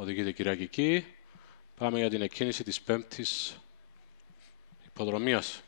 οδηγείται η Κυριακική. Πάμε για την εκκίνηση της πέμπτης υποδρομίας.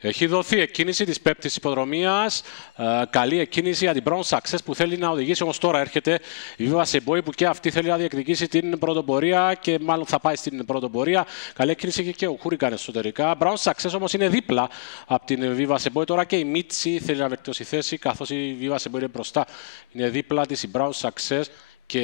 Έχει δοθεί εκκίνηση της πέπτης υποδρομίας. Ε, καλή εκκίνηση για την Brown Success που θέλει να οδηγήσει. Όμως τώρα έρχεται η Viva Seboy που και αυτή θέλει να διεκδικήσει την πρωτοπορία και μάλλον θα πάει στην πρωτοπορία. Καλή εκκίνηση και, και ο Χούρικαν εσωτερικά. Brown Success όμως είναι δίπλα από την Viva Seboy. Τώρα και η Μίτσι θέλει να βελτιώσει θέση καθώς η Viva Seboy είναι μπροστά. Είναι δίπλα της η Brown Success και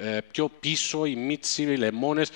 ε, πιο πίσω η Μίτσι, οι Λεμόνες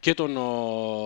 και τον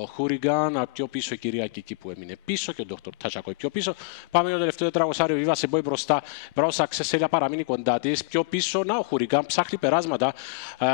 Χούριγκαν πιο πίσω η κυρία εκεί που έμεινε πίσω και ο Δόκτωρ Τάτσακο πιο πίσω. Πάμε για το τελευταίο τραγωσάριο. Βίβα σε μπόι μπροστά. Μπράουσα ξεσέλια παραμείνει κοντά της. Πιο πίσω, να ο Χούριγκαν ψάχνει περάσματα.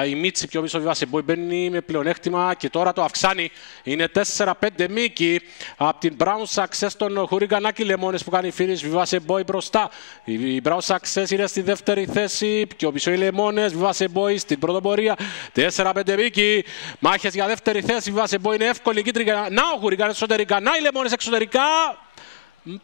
Η Μίτση πιο πίσω, Βίβα σε μπόι μπαίνει με πλεονέκτημα και τώρα το αυξάνει. Είναι 4-5 μήκη από την Brown Success των Χούριγκανάκι Λεμόνες που κάνει φίλη. Βίβα σε μπόι μπροστά. Η Brown Success είναι στη δεύτερη θέση. Πιο πίσω οι Λεμόνες. Βίβα σε μπόι στην πρωτοπορία. 4-5 μήκη. Μάχες για δεύτερη θέση θέση Βάσεμπο είναι εύκολη κίτρινη. Να ο Χουρικάν εσωτερικά, να οι Λεμόνες εξωτερικά.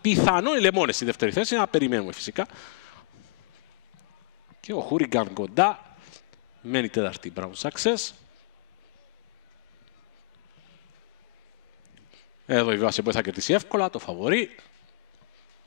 Πιθανό οι Λεμόνες στη δεύτερη θέση, να περιμένουμε φυσικά. Και ο Χουρικάν κοντά. Μένει τέταρτη Brown Success. Εδώ η Βάσεμπο θα κερδίσει εύκολα, το φαβορεί.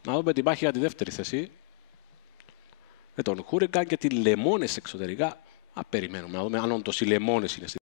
Να δούμε την μάχη για τη δεύτερη θέση. Με τον Χούρικαν και τη Λεμόνες εξωτερικά. Α, περιμένουμε να δούμε αν όντως οι Λεμόνες είναι στη